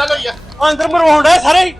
ਕੀ ਗੱਲ ਹੋਈ ਆ? ਅੰਦਰ ਮਰਵਾਉਣ ਡਿਆ ਸਾਰੇ ਹੀ।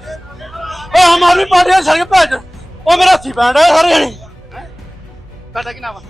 ਉਹ ਆਮ ਆਦਮੀ ਪਾਰਟੀ ਦੇ ਸਾਰੇ ਚੋਦ। ਉਹ ਮੇਰਾ ਹੱਥੀ ਪੈਣ ਡਿਆ ਸਾਰੇ ਜਣੇ। ਤੁਹਾਡਾ ਕੀ ਨਾਮ ਆ?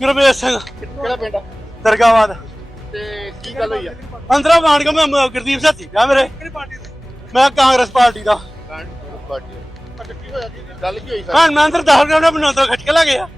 ਗੁਰਮੇਸ਼ ਸਿੰਘ। ਕਿਹੜਾ ਪਿੰਡ ਆ? ਦਰਗਾਬਾਦ ਤੇ ਕੀ ਗੱਲ ਹੋਈ ਆ? ਅੰਦਰੋਂ ਮਾਰ ਕੇ ਮੈਂ ਮ- ਗੁਰਦੀਪ ਸਾਥੀ ਪਿਆ ਮੇਰੇ। ਮੈਂ ਕਾਂਗਰਸ ਪਾਰਟੀ ਦਾ। ਕਾਂਗਰਸ ਪਾਰਟੀ ਅੱਛਾ ਕੀ ਹੋਇਆ ਕੀ ਗੱਲ ਕੀ ਹੋਈ ਸਰ? ਹਾਂ ਮੈਂ ਅੰਦਰ ਦਾਖਲ ਕਰਨਾ ਮੈਨੂੰ ਅੰਦਰ ਖੱਟ ਕੇ ਲੈ ਗਿਆ।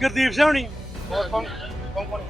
ਗੁਰਦੀਪ ਸਿੰਘ ਹੋਣੀ। ਕੌਣ? ਕੌਣ ਕੌਣ?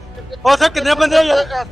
ਉੱਥੇ ਕਿੰਨੇ ਬੰਦੇ ਆ ਯਾਰ?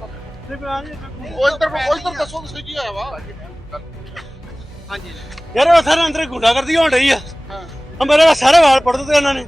ਉਹ ਇੱਧਰ ਉਹ ਇੱਧਰ ਦੱਸੋ ਤੁਸੀਂ ਕੀ ਹੋਇਆ ਵਾ? ਹਾਂਜੀ। ਯਾਰ ਉਹ ਸਾਰੇ ਅੰਦਰ ਗੁੰਡਾਗਰਦੀ ਹੋਣ ਰਹੀ ਆ। ਹਾਂ। ਆ ਮੇਰੇ ਸਾਰੇ ਵਾਲ ਪੜ ਦਿੱਤੇ ਇਹਨਾਂ ਨੇ।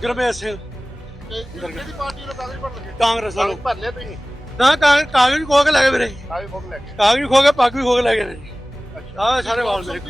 ਗੁਰਮੇਸ਼ ਸਿੰਘ। ਤੇ ਕਿਹੜੀ ਪਾਰਟੀ ਨੂੰ ਕਾਗਜ਼ ਭਰ ਲਗੇ? ਕਾਂਗਰਸ ਵਾਲੋ। ਭਰ ਲਿਆ ਤੁਸੀਂ? ਨਾ ਕਾਗਜ਼ ਕਾਗਜ਼ ਵੀ ਖੋ ਕੇ ਲੈ ਗਏ ਮੇਰੇ ਕਾਗਜ਼ ਲੈ ਕੇ ਕਾਗਜ਼ ਵੀ ਖੋ ਕੇ ਪੱਗ ਵੀ ਖੋ ਕੇ ਲੈ ਗਏ ਆਹ ਸਾਰੇ ਵਾਲ ਮੇਰੇ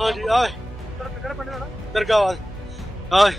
ਹਾਂਜੀ ਆਹ। ਕਿਹੜਾ ਪਿੰਡ ਦਾ ਦਰਗਾਹਵਾਦ ਆਹ।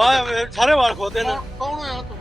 ਆਹ ਮੇਰੇ ਸਾਰੇ ਵਾਲ ਖੋਤੇ ਨੇ। ਕੌਣ- ਕੌਣ ਹੋਇਆ ਤੂੰ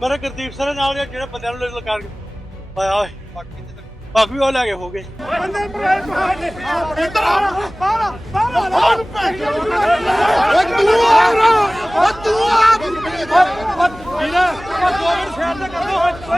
ਮੇਰੇ ਗੁਰਦੀਪ ਸਰ ਨਾਲ ਜਿਹੜੇ ਬੰਦਿਆਂ ਨੂੰ ਲਗਾ ਕੇ ਆਇਆ ਓਏ ਪੱਗ ਵੀ ਉਹ ਲੈ ਕੇ ਹੋ ਗਏ।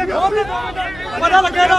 ਪਤਾ ਲੱਗੇਗਾ।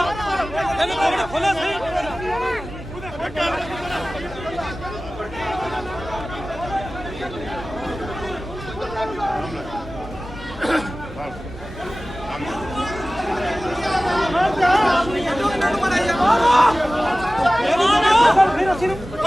ਇਹਨੇ ਕੋਵਿਡ ਖੋਲੇ ਸੀ?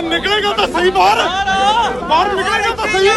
ਨਿਕਲੇਗਾ ਤਾਂ ਸਹੀ ਬਾਹਰ। ਬਾਹਰ ਨਿਕਲੇਗਾ ਤਾਂ ਸਹੀ।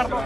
ਕਰ ਦੋ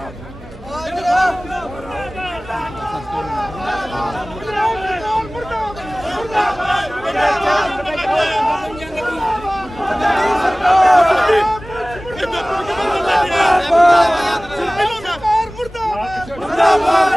ਮੁਰਦਾਬਾਦ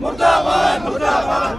ਮੁਰਦਾਬਾਦ ਮੁਰਦਾਬਾਦ ਮੁਰਦਾਬਾਦ।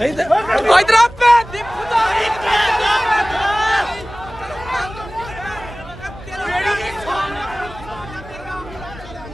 ਇਧਰ ਆ ਭੈਣ ਦੀ ਖੁਦਾਈ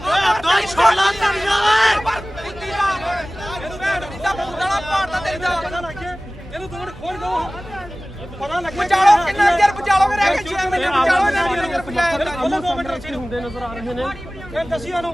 ਓਏ ਛੋਲਾ ਕਰ ਜਾਵੇ ਇਹਨੂੰ ਦੋ ਮਿੰਟ ਖੋਲ ਦੋ ਪਤਾ ਲੱਗੇ ਬਚਾਲੋ ਕਿੰਨਾ ਚਿਰ ਬਚਾਲੋਗੇ ਰਹਿ ਗਏ 6 ਮਹੀਨੇ ਬਚਾਲੋ ਇਹਨਾਂ ਨੂੰ ਚਿਰ ਬਚਾਇਆ ਖੋਲੋ ਦੋ ਮਿੰਟ ਵਿੱਚ ਹੁੰਦੇ ਨਜ਼ਰ ਆ ਰਹੇ ਨੇ। ਇਹ ਦੱਸਿਓ ਨੂੰ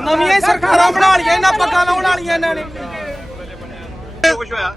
ਨਵੀਆਂ ਸਰਕਾਰਾਂ ਬਣਾ ਲਈਆਂ ਇਹਨਾਂ ਪੱਗਾਂ ਲਾਉਣ ਵਾਲੀਆਂ ਇਹਨਾਂ ਨੇ। ਕੁਝ ਹੋਇਆ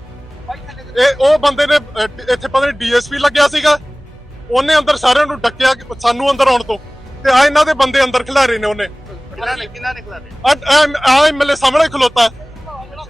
ਇਹ ਉਹ ਬੰਦੇ ਨੇ ਅਹ, ਡ- ਇੱਥੇ ਪਤਾ ਨਹੀਂ ਡੀਐਸਪੀ ਲੱਗਿਆ ਸੀਗਾ। ਉਹਨੇ ਅੰਦਰ ਸਾਰਿਆਂ ਨੂੰ ਡੱਕਿਆ ਕਿ ਸਾਨੂੰ ਅੰਦਰ ਆਉਣ ਤੋਂ। ਤੇ ਆ ਇਹਨਾਂ ਦੇ ਬੰਦੇ ਅੰਦਰ ਖਿਲਾਰੇ ਨੇ ਉਹਨੇ। ਕਿੰਨਾ ਨੇ ਕਿੰਨਾ ਆ ਐਮਐਲਏ ਸਾਹਮਣੇ ਖਲੋਤਾ।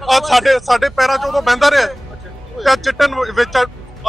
ਆ ਸਾਡੇ ਸਾਡੇ ਪੈਰਾਂ 'ਚ ਉਦੋਂ ਬਹਿੰਦਾ ਰਿਹਾ। ਤੇ ਆਹ ਚਿੱਟਨ ਵਿੱਚ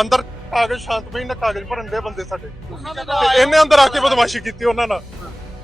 ਅੰਦਰ ਕਾਗਜ਼ ਸ਼ਾਂਤਮਈ ਨਾਲ ਕਾਗਜ਼ ਭਰਨ ਦੇ ਬੰਦੇ ਸਾਡੇ। ਤੇ ਇਹਨੇ ਅੰਦਰ ਆ ਕੇ ਬਦਮਾਸ਼ੀ ਕੀਤੀ ਉਹਨਾਂ ਨਾਲ।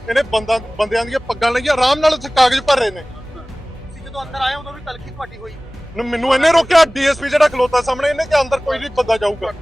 ਇਹਨੇ ਬੰਦਾ ਬੰਦਿਆਂ ਦੀਆਂ ਪੱਗਾਂ ਲਈਆਂ ਆਰਾਮ ਨਾਲ ਉੱਥੇ ਕਾਗਜ਼ ਭਰ ਰਹੇ ਨੇ। ਤੁਸੀਂ ਜਦੋਂ ਅੰਦਰ ਆਏ ਉਦੋਂ ਵੀ ਤਲਖੀ ਤੁਹਾਡੀ ਹੋਈ। ਨੂੰ ਮੈਨੂੰ ਇਹਨੇ ਰੋਕਿਆ ਡੀਐਸਪੀ ਜਿਹੜਾ ਖਲੋਤਾ ਸਾਹਮਣੇ ਇਹਨੇ ਕਿ ਅੰਦਰ ਕੋਈ ਨਹੀਂ ਬੰਦਾ ਜਾਊਗਾ।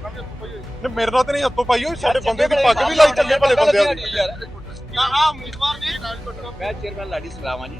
ਨੇ ਮੇਰੇ ਨਾਲ ਤੇ ਨਹੀਂ ਹੱਥੋਂ ਪਾਈ ਹੋਈ ਸਾਡੇ ਬੰਦੇ ਦੀ ਪੱਗ ਵੀ ਲਾਈ ਚੱਲੇ ਭਲੇ ਬੰਦਿਆਂ ਦੀ। ਆ ਉਮੀਦਵਾਰ ਨੇ। ਮੈਂ ਚੇਅਰਮੈਨ ਲਾਡੀ ਸਲਾਮਾ ਜੀ।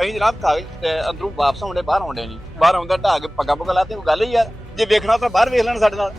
ਅਸੀਂ ਜਨਾਬ ਕਾਗਜ਼ ਤੇ ਅੰਦਰੋਂ ਵਾਪਸ ਆਉਂਦੇ ਬਾਹਰ ਆਉਂਦੇ ਨਹੀਂ। ਬਾਹਰ ਆਉਂਦਾ ਢਾਹ ਕੇ ਪੱਗਾ ਪੁੱਗਾ ਲਾਤੇ ਕੋਈ ਗੱਲ ਹੀ ਯਾਰ ਜੇ ਵੇਖਣਾ ਤਾਂ ਬਾਹਰ ਵੇਖ ਲੈਣ ਸਾਡੇ ਨਾਲ।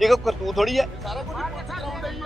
ਇਹ ਕੋਈ ਕਰਤੂਤ ਥੋੜੀ ਹੈ ਸਾਰਾ ਕੁਝ ਪੁੱਛ ਲਾਉਂਦੇ ਹੀ।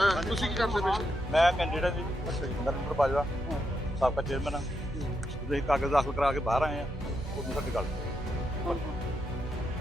ਆ ਤੁਸੀਂ ਕੀ ਕਰਦੇ ਪਏ? ਮੈਂ ਕੈਂਡੀਡੇਟ ਜੀ। ਨਰਿੰਦਰ ਬਾਜਵਾ ਸਾਬਕਾ ਚੇਅਰਮੈਨ ਹਾਂ ਅਸੀਂ ਕਾਗਜ਼ ਦਾਖਲ ਕਰਾ ਕੇ ਬਾਹਰ ਆਏ ਆ। ਉਹ ਸਾਡੀ ਗੱਲ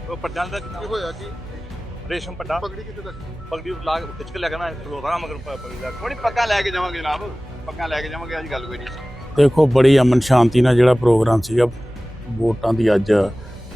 ਉਹ ਪੱਜਾਂ ਦਾ ਕੀ ਹੋਇਆ ਕੀ? ਰੇਸ਼ਮ ਪੱਡਾ ਪਗੜੀ ਕਿੱਥੇ ਤੱਕ? ਪਗੜੀ ਲਾ ਕੇ ਖਿੱਚ ਕੇ ਲੈ ਕੇ ਨਾ ਖਲੋਦਾ ਮਗਰ ਪਗੜੀ ਲਾ ਕੇ। ਥੋੜੀ ਪੱਗਾ ਲੈ ਕੇ ਜਾਵਾਂਗੇ ਜਨਾਬ। ਪੱਗਾ ਲੈ ਕੇ ਜਾਵਾਂਗੇ ਅੱਜ ਗੱਲ ਕੋਈ ਨਹੀਂ। ਦੇਖੋ ਬੜੀ ਅਮਨ ਸ਼ਾਂਤੀ ਨਾਲ ਜਿਹੜਾ ਪ੍ਰੋਗਰਾਮ ਸੀਗਾ ਵੋਟਾਂ ਦੀ ਅੱਜ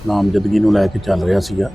ਨਾਮਜ਼ਦਗੀ ਨੂੰ ਲੈ ਕੇ ਚੱਲ ਰਿਹਾ ਸੀਗਾ।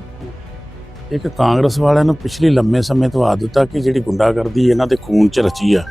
ਇੱਕ ਕਾਂਗਰਸ ਵਾਲਿਆਂ ਨੂੰ ਪਿਛਲੀ ਲੰਮੇ ਸਮੇਂ ਤੋਂ ਆਦਤ ਆ ਕਿ ਜਿਹੜੀ ਗੁੰਡਾਗਰਦੀ ਇਹਨਾਂ ਦੇ ਖੂਨ 'ਚ ਰਚੀ ਆ,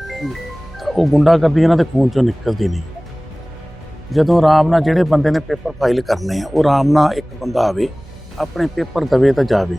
ਤਾਂ ਉਹ ਗੁੰਡਾਗਰਦੀ ਇਹਨਾਂ ਦੇ ਖੂਨ 'ਚੋਂ ਨਿਕਲਦੀ ਨਹੀਂ। ਜਦੋਂ ਆਰਾਮ ਨਾਲ ਜਿਹੜੇ ਬੰਦੇ ਨੇ ਪੇਪਰ ਫਾਈਲ ਕਰਨੇ ਆ, ਉਹ ਆਰਾਮ ਨਾਲ ਇੱਕ ਬੰਦਾ ਆਵੇ, ਆਪਣੇ ਪੇਪਰ ਦਵੇ ਤਾਂ ਜਾਵੇ।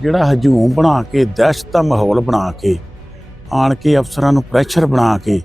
ਜਿਹੜਾ ਹਜੂਮ ਬਣਾ ਕੇ, ਦਹਿਸ਼ਤ ਦਾ ਮਾਹੌਲ ਬਣਾ ਕੇ, ਆਣ ਕੇ ਅਫਸਰਾਂ ਨੂੰ ਪ੍ਰੈਸ਼ਰ ਬਣਾ ਕੇ,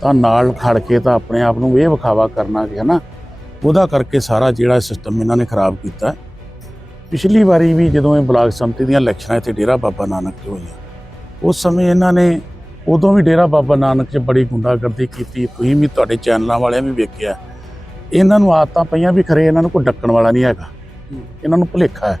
ਤਾਂ ਨਾਲ ਖੜ ਕੇ ਤਾਂ ਆਪਣੇ ਆਪ ਨੂੰ ਇਹ ਵਿਖਾਵਾ ਕਰਨਾ ਕਿ ਹਨਾ ਉਹਦਾ ਕਰਕੇ ਸਾਰਾ ਜਿਹੜਾ ਸਿਸਟਮ ਇਹਨਾਂ ਨੇ ਖਰਾਬ ਕੀਤਾ ਪਿਛਲੀ ਵਾਰੀ ਵੀ ਜਦੋਂ ਇਹ ਬਲਾਕ ਸੰਮਤੀ ਦੀਆਂ ਇਲੈਕਸ਼ਨਾਂ ਇੱਥੇ ਡੇਰਾ ਬਾਬਾ ਨਾਨਕ 'ਚ ਹੋਈਆਂ, ਉਸ ਸਮੇਂ ਇਹਨਾਂ ਨੇ ਉਦੋਂ ਵੀ ਡੇਰਾ ਬਾਬਾ ਨਾਨਕ 'ਚ ਬੜੀ ਗੁੰਡਾਗਰਦੀ ਕੀਤੀ, ਤੁਸੀਂ ਵੀ ਤੁਹਾਡੇ ਚੈਨਲਾਂ ਵਾਲਿਆਂ ਵੀ ਵੇਖਿਆ। ਇਹਨਾਂ ਨੂੰ ਆਦਤਾਂ ਪਈਆਂ ਵੀ ਖਰੇ ਇਹਨਾਂ ਨੂੰ ਕੋਈ ਡੱਕਣ ਵਾਲਾ ਨਹੀਂ ਹੈਗਾ। ਇਹਨਾਂ ਨੂੰ ਭੁਲੇਖਾ ਹੈ।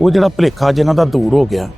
ਉਹ ਜਿਹੜਾ ਭੁਲੇਖਾ ਜਿਹਨਾਂ ਦਾ ਦੂਰ ਹੋ ਗਿਆ।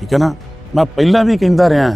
ਠੀਕ ਹੈ ਨਾ? ਮੈਂ ਪਹਿਲਾਂ ਵੀ ਕਹਿੰਦਾ ਰਿਹਾ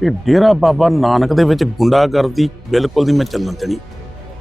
ਕਿ ਡੇਰਾ ਬਾਬਾ ਨਾਨਕ ਦੇ ਵਿੱਚ ਗੁੰਡਾਗਰਦੀ ਬਿਲਕੁਲ ਨਹੀਂ ਮੈਂ ਚੱਲਣ ਦੇਣੀ।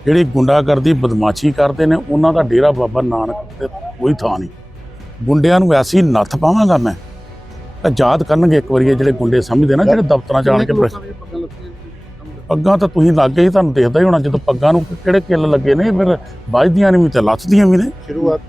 ਜਿਹੜੀ ਗੁੰਡਾਗਰਦੀ ਬਦਮਾਸ਼ੀ ਕਰਦੇ ਨੇ ਉਹਨਾਂ ਦਾ ਡੇਰਾ ਬਾਬਾ ਨਾਨਕ ਤੇ ਕੋਈ ਥਾਂ ਨਹੀਂ। ਗੁੰਡਿਆਂ ਨੂੰ ਐਸੀ ਨੱਥ ਪਾਵਾਂਗਾ ਮੈਂ ਤਾਂ ਯਾਦ ਕਰਨਗੇ ਇੱਕ ਵਾਰੀ ਇਹ ਜਿਹੜੇ ਗੁੰਡੇ ਸਮਝਦੇ ਨਾ ਜਿਹੜੇ ਦਫ਼ਤਰਾਂ 'ਚ ਆਣ ਕੇ ਪੱਗਾਂ ਤਾਂ ਤੁਸੀਂ ਲੱਗੇ ਹੀ ਤੁਹਾਨੂੰ ਦੇਖਦਾ ਹੀ ਹੋਣਾ ਜਦੋਂ ਪੱਗਾਂ ਨੂੰ ਕਿਹੜੇ ਕਿੱਲ ਲੱਗੇ ਨੇ ਫਿਰ ਵੱਜਦੀਆਂ ਨੇ ਵੀ ਤੇ ਲੱਥਦੀਆਂ ਵੀ ਨੇ। ਸ਼ੁਰੂਆਤ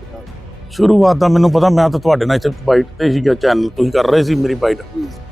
ਸ਼ੁਰੂਆਤ ਦਾ ਮੈਨੂੰ ਪਤਾ ਮੈਂ ਤਾਂ ਤੁਹਾਡੇ ਨਾਲ ਇੱਥੇ ਬਾਈਟ ਤੇ ਸੀਗਾ ਚੈਨਲ ਤੁਸੀਂ ਕਰ ਰਹੇ ਸੀ ਮੇਰੀ ਬਾਈਟ।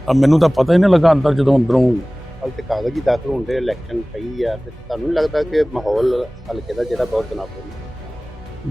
ਆ ਮੈਨੂੰ ਤਾਂ ਪਤਾ ਹੀ ਨਹੀਂ ਲੱਗਾ ਅੰਦਰ ਜਦੋਂ ਅੰਦਰੋਂ ਹਾਲ ਤੇ ਕਾਗਜ਼ੀ ਦਾਖਲ ਹੁੰਦੇ ਇਲੈਕਸ਼ਨ ਪਈ ਆ ਤੇ ਤੁਹਾਨੂੰ ਲੱਗਦਾ ਕਿ ਮਾਹੌਲ ਹਲਕੇ ਦਾ ਜਿਹੜਾ ਬਹੁਤ ਤਣਾਅਪੂਰਨ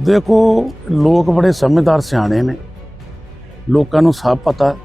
ਦੇਖੋ, ਲੋਕ ਬੜੇ ਸਮਝਦਾਰ ਸਿਆਣੇ ਨੇ। ਲੋਕਾਂ ਨੂੰ ਸਭ ਪਤਾ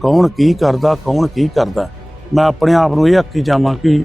ਕੌਣ ਕੀ ਕਰਦਾ, ਕੌਣ ਕੀ ਕਰਦਾ। ਮੈਂ ਆਪਣੇ ਆਪ ਨੂੰ ਇਹ ਆਖੀ ਜਾਵਾਂ ਕਿ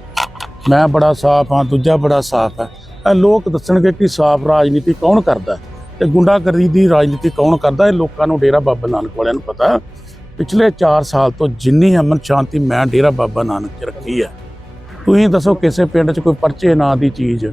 ਮੈਂ ਬੜਾ ਸਾਫ਼ ਹਾਂ, ਦੂਜਾ ਬੜਾ ਸਾਫ਼ ਹੈ। ਇਹ ਲੋਕ ਦੱਸਣਗੇ ਕਿ ਸਾਫ਼ ਰਾਜਨੀਤੀ ਕੌਣ ਕਰਦਾ ਤੇ ਗੁੰਡਾਗਰਦੀ ਦੀ ਰਾਜਨੀਤੀ ਕੌਣ ਕਰਦਾ ਇਹ ਲੋਕਾਂ ਨੂੰ ਡੇਰਾ ਬਾਬਾ ਨਾਨਕ ਵਾਲਿਆਂ ਨੂੰ ਪਤਾ। ਪਿਛਲੇ 4 ਸਾਲ ਤੋਂ ਜਿੰਨੀ ਅਮਨ ਸ਼ਾਂਤੀ ਮੈਂ ਡੇਰਾ ਬਾਬਾ ਨਾਨਕ 'ਚ ਰੱਖੀ ਹੈ ਤੁਸੀਂ ਦੱਸੋ ਕਿਸੇ ਪਿੰਡ 'ਚ ਕੋਈ ਪਰਚੇ ਨਾਂ ਦੀ ਚੀਜ਼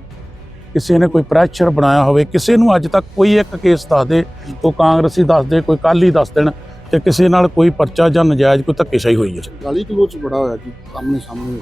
ਕਿਸੇ ਨੇ ਕੋਈ ਪ੍ਰੈਸ਼ਰ ਬਣਾਇਆ ਹੋਵੇ ਕਿਸੇ ਨੂੰ ਅੱਜ ਤੱਕ ਕੋਈ ਇੱਕ ਕੇਸ ਦੱਸ ਦੇ ਕੋਈ ਕਾਂਗਰਸੀ ਦੱਸ ਦੇ ਕੋਈ ਕਾਲੀ ਦੱਸ ਦੇਣ ਤੇ ਕਿਸੇ ਨਾਲ ਕੋਈ ਪਰਚਾ ਜਾਂ ਨਜਾਇਜ਼ ਕੋਈ ਧੱਕੇਸ਼ਾਹੀ ਹੋਈ ਹੈ। ਗਾਲੀ ਗਲੋਚ ਬੜਾ ਹੋਇਆ ਜੀ ਸਾਹਮਣੇ ਸਾਹਮਣੇ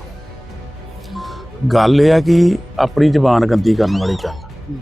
ਗੱਲ ਇਹ ਹੈ ਕਿ ਆਪਣੀ ਜ਼ਬਾਨ ਗੰਦੀ ਕਰਨ ਵਾਲੀ ਗੱਲ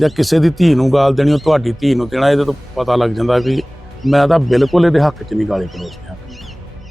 ਜਾਂ ਕਿਸੇ ਦੀ ਧੀ ਨੂੰ ਗਾਲ ਦੇਣੀ ਉਹ ਤੁਹਾਡੀ ਧੀ ਨੂੰ ਦੇਣਾ ਇਹਦੇ ਤੋਂ ਪਤਾ ਲੱਗ ਜਾਂਦਾ ਵੀ ਮੈਂ ਤਾਂ ਬਿਲਕੁਲ ਇਹਦੇ ਹੱਕ 'ਚ ਨਹੀਂ ਗਾਲੀ ਗਲੋਚ ਰਿਹਾ।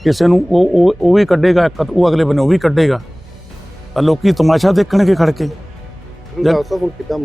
ਕਿਸੇ ਨੂੰ ਉਹ ਉਹ ਉਹ ਵੀ ਕੱਢੇਗਾ ਇੱਕ ਉਹ ਅਗਲੇ ਬੰਨੇ ਉਹ ਵੀ ਕੱਢੇਗਾ। ਤਾਂ ਲੋਕੀ ਤਮਾਸ਼ਾ ਦੇਖਣਗੇ ਖੜ ਕੇ। ਜਾਂ-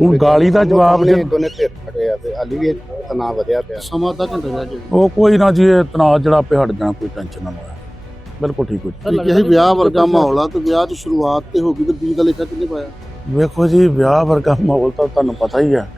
ਹੁਣ ਗਾਲੀ ਦਾ ਜਵਾਬ ਜੇ- ਦੋਨੇ ਧਿਰ ਖੜੇ ਆ ਤੇ ਹਾਲੀ ਵੀ ਤਣਾਅ ਵਧਿਆ ਪਿਆ। ਸਮਾਂ ਅੱਧਾ ਘੰਟਾ ਗਿਆ ਉਹ ਕੋਈ ਨਾ ਜੀ ਇਹ ਤਣਾਅ ਜਿਹੜਾ ਆਪੇ ਹਟ ਜਾਣਾ ਕੋਈ ਟੈਨਸ਼ਨ ਨਾ ਲਓ। ਬਿਲਕੁਲ ਠੀਕ ਹੋ ਜੀ। ਇਹ ਵਿਆਹ ਵਰਗਾ ਮਾਹੌਲ ਆ ਤੇ ਵਿਆਹ 'ਚ ਸ਼ੁਰੂਆਤ ਤੇ ਹੋ ਗਈ ਤੇ ਬੀਜ ਦਾ ਲੇਖਾ ਕਿੰਨੇ ਪਾਇਆ? ਵੇਖੋ ਜੀ ਵਿਆਹ ਵਰਗਾ ਮਾਹੌਲ ਤਾਂ ਤੁਹਾਨੂੰ ਪਤਾ ਹੀ ਹੈ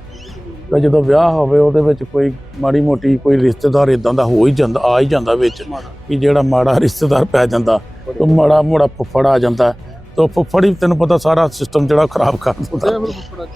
ਕਿ ਜਦੋਂ ਵਿਆਹ ਹੋਵੇ ਉਹਦੇ ਵਿੱਚ ਕੋਈ ਮਾੜੀ ਮੋਟੀ ਕੋਈ ਰਿਸ਼ਤੇਦਾਰ ਇਦਾਂ ਦਾ ਹੋ ਹੀ ਜਾਂਦਾ ਆ ਹੀ ਜਾਂਦਾ ਵਿੱਚ ਕਿ ਜਿਹੜਾ ਮਾੜਾ ਰਿਸ਼ਤੇਦਾਰ ਪੈ ਜਾਂਦਾ ਉਹ ਮਾੜਾ ਮੋੜਾ ਫੁੱਫੜ ਆ ਜਾਂਦਾ। ਤੇ ਫੁੱਫੜ ਹੀ ਤੈਨੂੰ ਪਤਾ ਸਾਰਾ ਸਿਸਟਮ ਜਿਹੜਾ ਖਰਾਬ ਕਰ ਦਿੰਦਾ। ਤੇ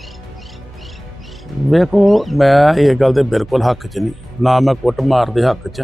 ਵੇਖੋ ਮੈਂ ਇਹ ਗੱਲ ਦੇ ਬਿਲਕੁਲ ਹੱਕ 'ਚ ਨਹੀਂ। ਨਾ ਮੈਂ ਕੁੱਟ ਮਾਰ ਦੇ ਹੱਕ 'ਚ।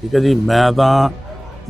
ਠੀਕ ਹੈ ਜੀ ਮੈਂ ਤਾਂ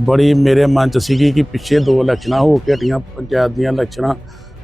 ਬੜੀ ਮੇਰੇ ਮਨ 'ਚ ਸੀਗੀ ਕਿ ਪਿੱਛੇ ਦੋ ਇਲੈਕਸ਼ਨਾਂ ਹੋ ਕੇ ਹਟੀਆਂ ਪੰਚਾਇਤ ਦੀਆਂ ਇਲੈਕਸ਼ਨਾਂ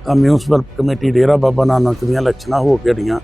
ਤਾਂ ਮਿਊਨਿਸਪਲ ਕਮੇਟੀ ਡੇਰਾ ਬਾਬਾ ਨਾਨਕ ਦੀਆਂ ਇਲੈਕਸ਼ਨਾਂ ਹੋ ਕੇ ਹਟੀਆਂ।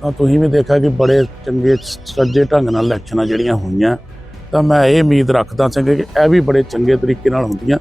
ਤਾਂ ਤੁਸੀਂ ਵੀ ਦੇਖਿਆ ਕਿ ਬੜੇ ਚੰਗੇ ਸੱਜੇ ਢੰਗ ਨਾਲ ਇਲੈਕਸ਼ਨਾਂ ਜਿਹੜੀਆਂ ਹੋਈਆਂ, ਤਾਂ ਮੈਂ ਇਹ ਉਮੀਦ ਰੱਖਦਾ ਸੀ ਕਿ ਇਹ ਵੀ ਬੜੇ ਚੰਗੇ ਤਰੀਕੇ ਨਾਲ ਹੁੰਦੀਆਂ।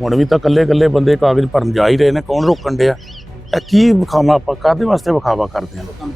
ਹੁਣ ਵੀ ਤਾਂ ਇਕੱਲੇ-ਇਕੱਲੇ ਬੰਦੇ ਕਾਗਜ਼ ਭਰਨ ਜਾ ਹੀ ਰਹੇ ਨੇ, ਕੌਣ ਰੋਕਣ ਡਿਆ? ਇਹ ਕੀ ਵਿਖਾਵਾ ਆਪਾਂ, ਕਾਹਦੇ ਵਾਸਤੇ ਵਿਖਾਵਾ ਕਰਦੇ ਹਾਂ ਲੋਕਾਂ ਨੂੰ?